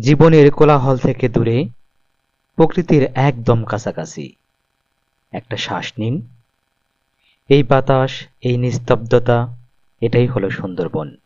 জীবনের কোলাহল থেকে দূরে, প্রকৃতির একদম কাছাকাছি। একটা শ্বাস নিন। এই বাতাস, এই নিস্তব্ধতা, এটাই হলো সুন্দরবন।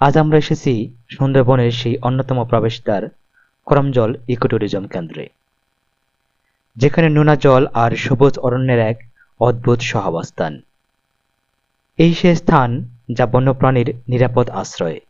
আজ আমরা এসেছি সুন্দরবনের সেই অন্যতম প্রবেশদ্বার, করমজল ইকোট্যুরিজম কেন্দ্রে। যেখানে নোনা জল আর সবুজ অরণ্যের এক অদ্ভুত সহাবস্থান। এই সে স্থান যা বন্যপ্রাণীর নিরাপদ আশ্রয়।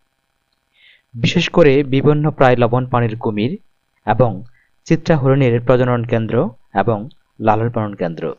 বিশেষ করে বিভিন্ন প্রায় লবণ পানির কুমির এবং চিত্রা হরিণের প্রজনন কেন্দ্র এবং লালন পালন কেন্দ্র।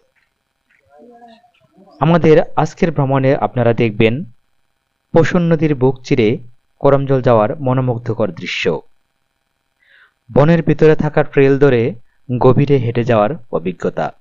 আমাদের আজকের ভ্রমণে আপনারা দেখবেন পশুন নদীর বুক চিরে করমজল যাওয়ার মনোমুগ্ধকর দৃশ্য। বনের ভিতরে থাকা ট্রেল ধরে গভীরে হেঁটে যাওয়ার অভিজ্ঞতা।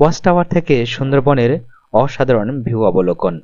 ওয়াচ টাওয়ার থেকে সুন্দরবনের অসাধারণ ভিউ অবলোকন।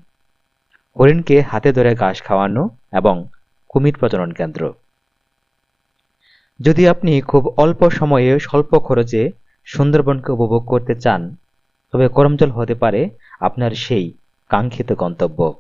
হরিণকে হাতে ধরে ঘাস খাওয়ানো এবং কুমির প্রজনন কেন্দ্র। যদি আপনি খুব অল্প সময়ে স্বল্প খরচে সুন্দরবনকে উপভোগ করতে চান, তবে করমজল হতে পারে আপনার সেই কাঙ্ক্ষিত গন্তব্য।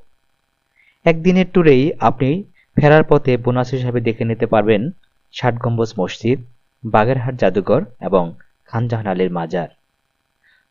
একদিনের ট্যুরেই আপনি ফেরার পথে বোনাস হিসাবে দেখে নিতে পারবেন ষাট গম্বুজ মসজিদ, বাগেরহাট জাদুঘর এবং খানজাহান আলীর মাজার।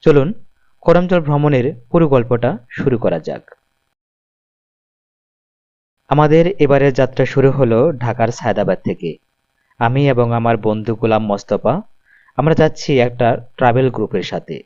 চলুন করমজল ভ্রমণের পুরো গল্পটা শুরু করা যাক। আমাদের এবারের যাত্রা শুরু হলো ঢাকার সায়দাবাদ থেকে। আমি এবং আমার বন্ধু গোলাম মোস্তফা, আমরা যাচ্ছি একটা ট্রাভেল গ্রুপের সাথে।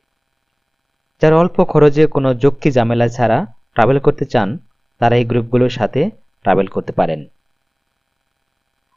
যারা অল্প খরচে কোনো যক্ষি ঝামেলা ছাড়া ট্রাভেল করতে চান, তারা এই গ্রুপগুলোর সাথে ট্রাভেল করতে পারেন।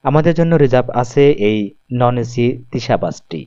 আমাদের জন্য রিজার্ভ আছে এই নন এসি তিশা বাসটি।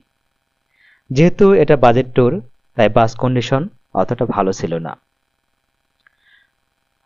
যেহেতু এটা বাজেট ট্যুর তাই বাস কন্ডিশন অতটা ভালো ছিল না।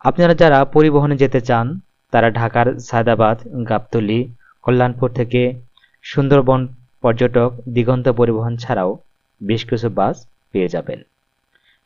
আপনারা যারা পরিবহনে যেতে চান, তারা ঢাকার সায়দাবাদ, গাবতলি, কল্যাণপুর থেকে সুন্দরবন পর্যটক, দিগন্ত পরিবহন ছাড়াও বেশ কিছু বাস পেয়ে যাবেন।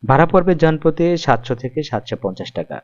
ভাড়া পড়বে জনপ্রতি সাতশো থেকে সাতশো পঞ্চাশ টাকা।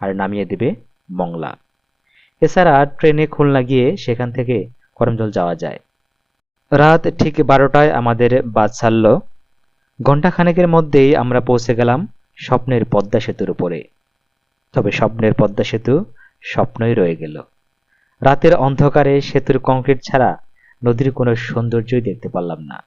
আর নামিয়ে দেবে মংলা। এছাড়া ট্রেনে খুলনা গিয়ে সেখান থেকে করমজল যাওয়া যায়। রাত ঠিক বারোটায় আমাদের বাস ছাড়ল। ঘণ্টাখানেকের মধ্যেই আমরা পৌঁছে গেলাম স্বপ্নের পদ্মা সেতুর উপরে। তবে স্বপ্নের পদ্মা সেতু স্বপ্নই রয়ে গেল। রাতের অন্ধকারে সেতুর কংক্রিট ছাড়া নদীর কোনো সৌন্দর্যই দেখতে পারলাম না।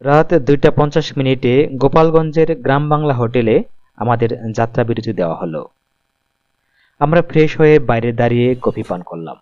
রাত দুইটা পঞ্চাশ মিনিটে গোপালগঞ্জের গ্রাম বাংলা হোটেলে আমাদের যাত্রা বিরতি দেওয়া হলো। আমরা ফ্রেশ হয়ে বাইরে দাঁড়িয়ে কফি পান করলাম।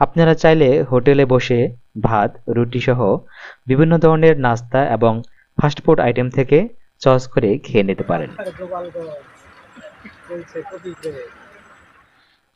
আপনারা চাইলে হোটেলে বসে ভাত রুটি সহ বিভিন্ন ধরনের নাস্তা এবং ফাস্টফুড আইটেম থেকে চয়েস করে খেয়ে নিতে পারেন।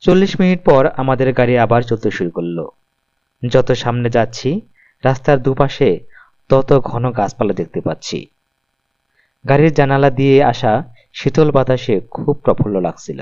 চল্লিশ মিনিট পর আমাদের গাড়ি আবার চলতে শুরু করল। যত সামনে যাচ্ছি, রাস্তার দুপাশে তত ঘন গাছপালা দেখতে পাচ্ছি। গাড়ির জানালা দিয়ে আসা শীতল বাতাসে খুব প্রফুল্ল লাগছিল।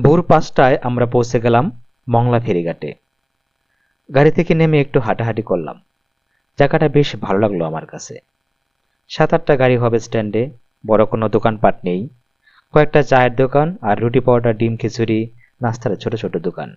ভোর পাঁচটায় আমরা পৌঁছে গেলাম মংলা ফেরিঘাটে। গাড়ি থেকে নেমে একটু হাঁটাহাঁটি করলাম। জায়গাটা বেশ ভালো লাগল আমার কাছে। সাত আটটা গাড়ি হবে স্ট্যান্ডে, বড় কোনো দোকানপাট নেই। কয়েকটা চায়ের দোকান আর রুটি পাউডার, ডিম খিচুড়ি, নাস্তার ছোট ছোট দোকান।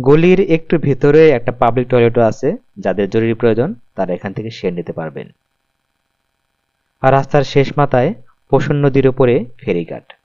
গলির একটু ভিতরে একটা পাবলিক টয়লেটও আছে, যাদের জরুরি প্রয়োজন তারা এখান থেকে সেরে নিতে পারবেন। আর রাস্তার শেষ মাথায় পশুন নদীর উপরে ফেরিঘাট।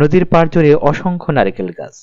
নদীর পার জুড়ে অসংখ্য নারকেল গাছ।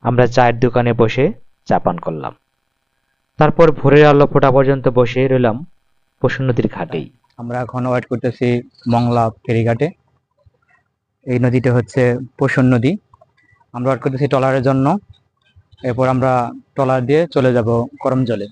আমরা চায়ের দোকানে বসে চা পান করলাম। তারপর ভোরের আলো ফোটা পর্যন্ত বসে রইলাম পশুন নদীর ঘাটেই। আমরা এখন ওয়েট করতেছি মংলা ফেরিঘাটে। এই নদীটা হচ্ছে পশুর নদী। আমরা ওয়েট করতেছি ট্রলারের জন্য। এরপর আমরা ট্রলার দিয়ে চলে যাব করমজলে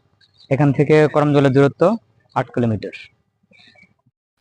এখান থেকে করমজলের দূরত্ব আট কিলোমিটার।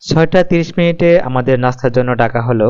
ছয়টা তিরিশ মিনিটে আমাদের নাস্তার জন্য ডাকা হলো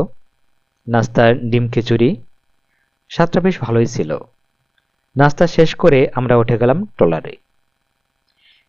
নাস্তার ডিম, খিচুড়ি। স্বাদটা বেশ ভালোই ছিল। নাস্তা শেষ করে আমরা উঠে গেলাম ট্রলারে।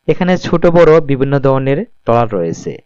এখানে ছোট, বড় বিভিন্ন ধরনের ট্রলার রয়েছে।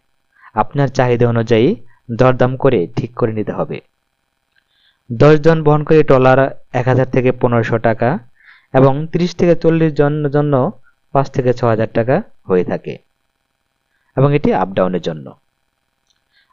আপনার চাহিদা অনুযায়ী দরদাম করে ঠিক করে নিতে হবে। দশ জন বহনকারী ট্রলার এক হাজার থেকে পনেরোশো টাকা এবং ত্রিশ থেকে চল্লিশ জনের জন্য পাঁচ থেকে ছ হাজার টাকা হয়ে থাকে এবং এটি আপ ডাউনের জন্য।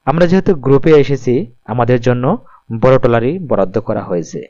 আমরা যেহেতু গ্রুপে এসেছি, আমাদের জন্য বড় ট্রলারই বরাদ্দ করা হয়েছে।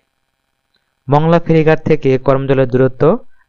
মংলা ফেরিঘাট থেকে করমজলের দূরত্ব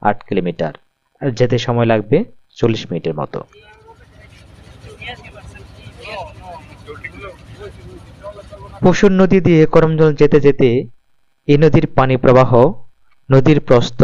আট কিলোমিটার, আর যেতে সময় লাগবে চল্লিশ মিনিটের মতো। পশুর নদী দিয়ে করমজল যেতে যেতে এই নদীর পানি প্রবাহ, নদীর প্রস্থ,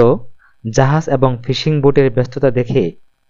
জাহাজ এবং ফিশিং বোটের ব্যস্ততা দেখে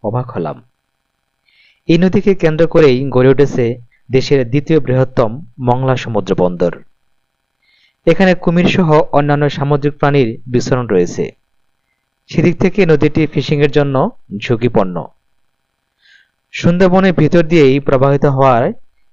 অবাক হলাম। এই নদীকে কেন্দ্র করেই গড়ে উঠেছে দেশের দ্বিতীয় বৃহত্তম মংলা সমুদ্র বন্দর। এখানে কুমির সহ অন্যান্য সামুদ্রিক প্রাণীর বিচরণ রয়েছে। সেদিক থেকে নদীটি ফিশিংয়ের জন্য ঝুঁকিপূর্ণ। সুন্দরবনের ভিতর দিয়েই প্রবাহিত হওয়ার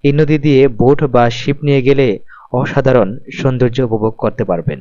এই নদী দিয়ে বোট বা শিপ নিয়ে গেলে অসাধারণ সৌন্দর্য উপভোগ করতে পারবেন।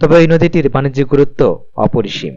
তবে এই নদীটির বাণিজ্যিক গুরুত্ব অপরিসীম।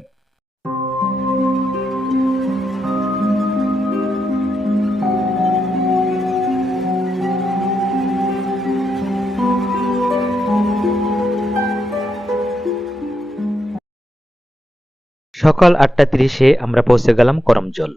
সকাল আটটা তিরিশে আমরা পৌঁছে গেলাম করমজল।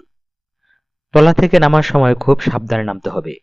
টলা থেকে নামার সময় খুব সাবধানে নামতে হবে।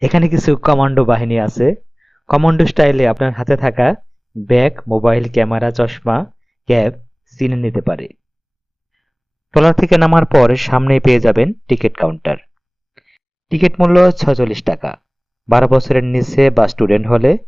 এখানে কিছু কমান্ডো বাহিনী আছে। কমান্ডো স্টাইলে আপনার হাতে থাকা ব্যাগ, মোবাইল, ক্যামেরা, চশমা ক্যাব চিনে নিতে পারে। ট্রলার থেকে নামার পর সামনেই পেয়ে যাবেন টিকিট কাউন্টার। টিকিট মূল্য ছচল্লিশ টাকা। বারো বছরের নিচে বা স্টুডেন্ট হলে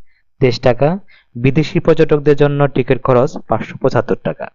তেইশ টাকা। বিদেশি পর্যটকদের জন্য টিকিট খরচ পাঁচশো পঁচাত্তর টাকা।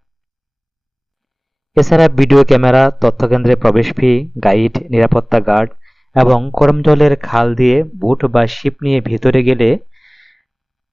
এছাড়া ভিডিও ক্যামেরা, তথ্যকেন্দ্রে প্রবেশ ফি, গাইড, নিরাপত্তা গার্ড এবং করমজলের খাল দিয়ে বুট বা শিপ নিয়ে ভেতরে গেলে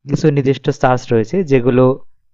কিছু নির্দিষ্ট চার্জ রয়েছে, যেগুলো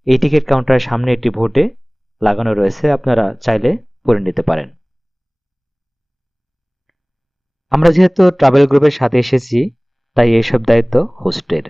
এই টিকিট কাউন্টারের সামনে একটি ভোটে লাগানো রয়েছে। আপনারা চাইলে করে নিতে পারেন। আমরা যেহেতু ট্রাভেল গ্রুপের সাথে এসেছি, তাই এইসব দায়িত্ব হোস্টের।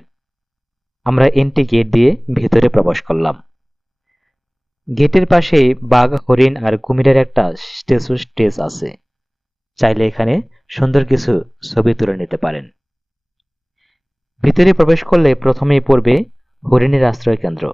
আমরা এন্ট্রি গেট দিয়ে ভেতরে প্রবেশ করলাম। গেটের পাশে বাঘ, হরিণ আর কুমিরের একটা স্টেচু স্টেজ আছে। চাইলে এখানে সুন্দর কিছু ছবি তুলে নিতে পারেন। ভিতরে প্রবেশ করলে প্রথমেই পড়বে হরিণের আশ্রয় কেন্দ্র।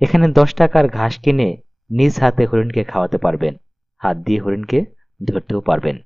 এখানে দশ টাকার ঘাস কিনে নিজ হাতে হরিণকে খাওয়াতে পারবেন। হাত দিয়ে হরিণকে ধরতেও পারবেন।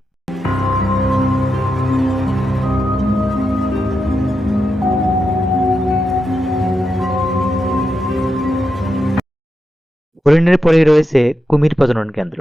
হরিণের পরেই রয়েছে কুমির প্রজনন কেন্দ্র।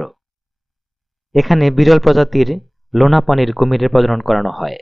এখানে বিরল প্রজাতির লোনা পানির কুমিরের প্রজনন করানো হয়।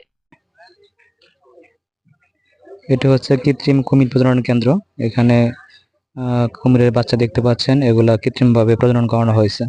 এটা হচ্ছে কৃত্রিম কুমির প্রজনন কেন্দ্র। এখানে কুমিরের বাচ্চা দেখতে পাচ্ছেন এগুলা কৃত্রিমভাবে প্রজনন করানো হয়েছে।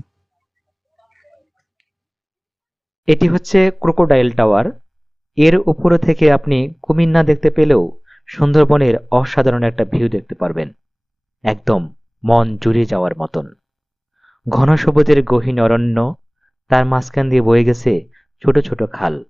এটি হচ্ছে ক্রোকোডাইল টাওয়ার। এর উপরে থেকে আপনি কুমির না দেখতে পেলেও সুন্দরবনের অসাধারণ একটা ভিউ দেখতে পারবেন। একদম মন জুড়ে যাওয়ার মতন। ঘন সবুজের গহীন অরণ্য, তার মাঝখান দিয়ে বয়ে গেছে ছোট ছোট খাল।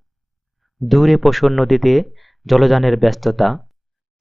দূরে পশুর নদীতে জলযানের ব্যস্ততা,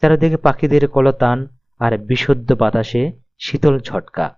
চারিদিকে পাখিদের কলতান আর বিশুদ্ধ বাতাসে শীতল ঝটকা।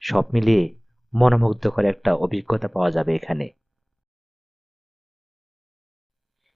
সব মিলিয়ে মনোমুগ্ধকর একটা অভিজ্ঞতা পাওয়া যাবে এখানে।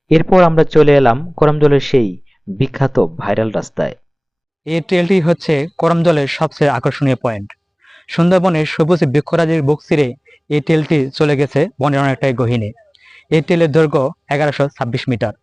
এরপর আমরা চলে এলাম করমজলের সেই বিখ্যাত ভাইরাল রাস্তায়। এই ট্রেলটি হচ্ছে করমজলের সবচেয়ে আকর্ষণীয় পয়েন্ট সুন্দরবনের সবুজ বৃক্ষরাজির বুক চিরে এই ট্রেলটি চলে গেছে বনের অনেকটাই গহীনে। এই ট্রেলের দৈর্ঘ্য এগারোশো ছাব্বিশ মিটার।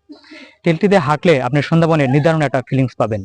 ট্রেলটিতে হাঁটলে আপনি সুন্দরবনের নির্ধারণ একটা ফিলিংস পাবেন।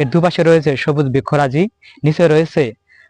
এর দুপাশে রয়েছে সবুজ বৃক্ষরাজি, নিচে রয়েছে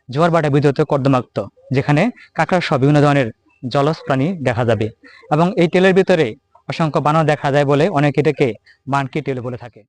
জোয়ার বাটা বিদ্যুৎ কর্দমাক্ত, যেখানে কাঁকড়া সহ বিভিন্ন ধরনের জলজ প্রাণী দেখা যাবে। এবং এই টেলের ভিতরে অসংখ্য বানর দেখা যায় বলে অনেকে এটাকে মানকি টেল বলে থাকে।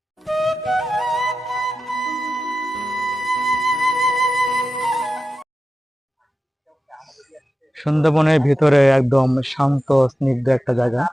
সুন্দরবনের ভিতরে একদম শান্ত স্নিগ্ধ একটা জায়গা।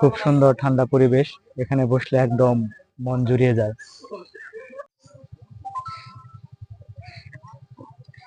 খুব সুন্দর ঠান্ডা পরিবেশ। এখানে বসলে একদম মন জুড়িয়ে যায়।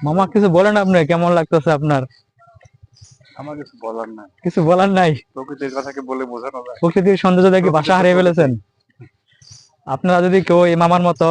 মামা কিছু বলেন আপনি? কেমন লাগতেছে আপনার? আমার কিছু বলার নাই। কিছু বলার নাই? প্রকৃতির কথাকে বলে বোঝানো যায়। প্রকৃতির সৌন্দর্য দেখে বাসা হারিয়ে ফেলেছেন। আপনারা যদি কেউ এই মামার মতো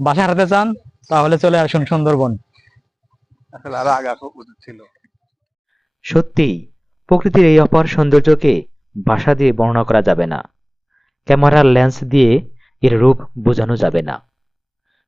বাসা হারাতে চান তাহলে চলে আসুন সুন্দরবন। আসলে আরও আগে আসা উচিত ছিল। সত্যিই, প্রকৃতির এই অপার সৌন্দর্যকে ভাষা দিয়ে বর্ণনা করা যাবে না। ক্যামেরার লেন্স দিয়ে এর রূপ বোঝানো যাবে না।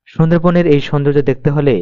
সুন্দরবনের এই সৌন্দর্য দেখতে হলে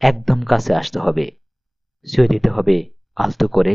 একদম কাছে আসতে হবে। শুয়ে দিতে হবে, আলতো করে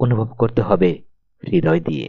অনুভব করতে হবে হৃদয় দিয়ে।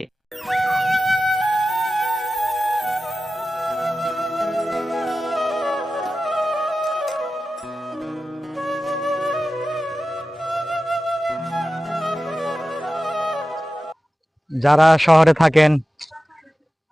যারা শহরে থাকেন,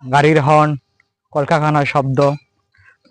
গাড়ির হর্ন কলকারখানার শব্দ,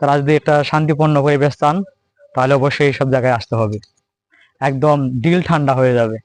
তারা যদি একটা শান্তিপূর্ণ পরিবেশ চান, তাহলে অবশ্যই এইসব জায়গায় আসতে হবে। একদম দিল ঠান্ডা হয়ে যাবে।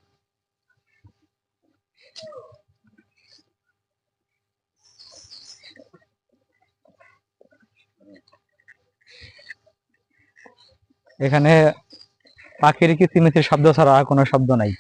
এখানে পাখির কিচিমিচির শব্দ ছাড়া কোনো শব্দ নাই।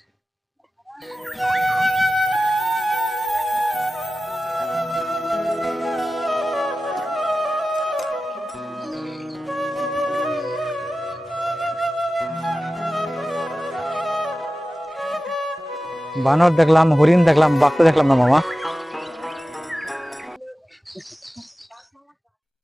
বানর দেখলাম, হরিণ দেখলাম, বাঘ তো দেখলাম না মামা।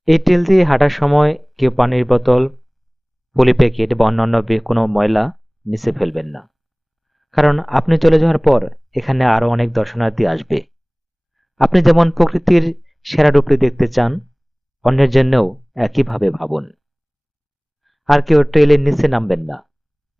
এই টেল দিয়ে হাঁটার সময় কেউ পানির বোতল, পলি প্যাকেট বা অন্যান্য কোনো ময়লা নিচে ফেলবেন না। কারণ আপনি চলে যাওয়ার পর এখানে আরও অনেক দর্শনার্থী আসবে। আপনি যেমন প্রকৃতির সেরা রূপটি দেখতে চান, অন্যের জন্যও একইভাবে ভাবুন। আর কেউ ট্রেলের নিচে নামবেন না।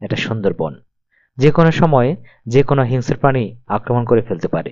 এটা সুন্দরবন। যে কোনো সময় যে কোনো হিংস্র প্রাণী আক্রমণ করে ফেলতে পারে।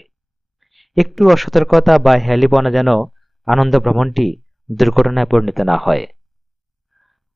একটু অসতর্কতা বা হেলিপনা যেন আনন্দ ভ্রমণটি দুর্ঘটনায় পরিণত না হয়।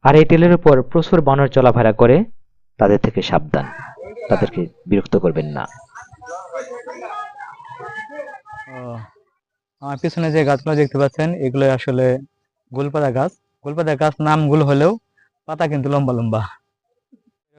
আর এই টেলের উপর প্রচুর বানর চলাফেরা করে তাদের থেকে সাবধান, তাদেরকে বিরক্ত করবেন না। আমার পিছনে যে গাছগুলো দেখতে পাচ্ছেন এগুলো আসলে গোলপাতা গাছ। গোলপাতা গাছ নাম গুল হলেও পাতা কিন্তু লম্বা লম্বা।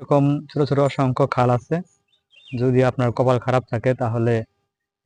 এরকম ছোট ছোট অসংখ্য খাল আছে। যদি আপনার কপাল খারাপ থাকে, তাহলে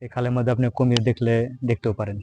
এই খালের মধ্যে আপনি কুমির দেখলে দেখতেও পারেন।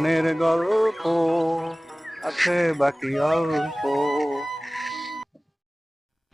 জীবনের গল্প আছে বাকি অল্প।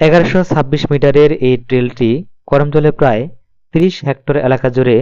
এগারোশো ছাব্বিশ মিটারের এই ট্রেলটি করমজলে প্রায় তিরিশ হেক্টর এলাকা জুড়ে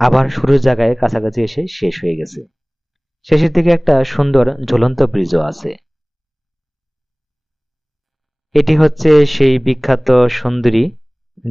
আবার শুরুর জায়গায় কাছাকাছি এসে শেষ হয়ে গেছে। শেষের দিকে একটা সুন্দর ঝুলন্ত ব্রিজও আছে। এটি হচ্ছে সেই বিখ্যাত সুন্দরী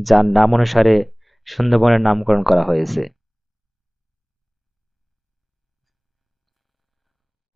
যার নাম অনুসারে সুন্দরবনের নামকরণ করা হয়েছে।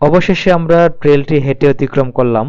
অবশেষে আমরা ট্রেলটি হেঁটে অতিক্রম করলাম,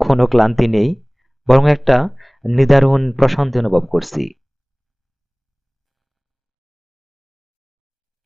কোনো ক্লান্তি নেই, বরং একটা নিদারুণ প্রশান্তি অনুভব করছি।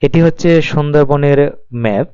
এটি হচ্ছে সুন্দরবনের ম্যাপ,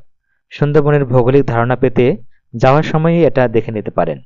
সুন্দরবনের ভৌগোলিক ধারণা পেতে যাওয়ার সময়ই এটা দেখে নিতে পারেন।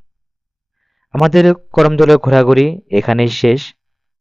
আমাদের করমজলের ঘোরাঘুরি এখানেই শেষ।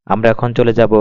আমরা এখন চলে যাব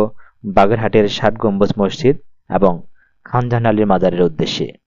বাগেরহাটের ষাট গম্বুজ মসজিদ এবং খানজাহান আলীর মাজারের উদ্দেশ্যে।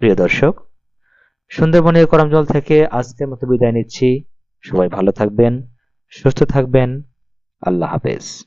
প্রিয় দর্শক, সুন্দরবনের করমজল থেকে আজকের মতো বিদায় নিচ্ছি। সবাই ভালো থাকবেন, সুস্থ থাকবেন। আল্লাহ হাফেজ।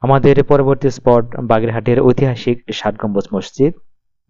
আমাদের পরবর্তী স্পট বাগেরহাটের ঐতিহাসিক ষাট গম্বুজ মসজিদ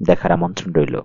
দেখার আমন্ত্রণ রইল।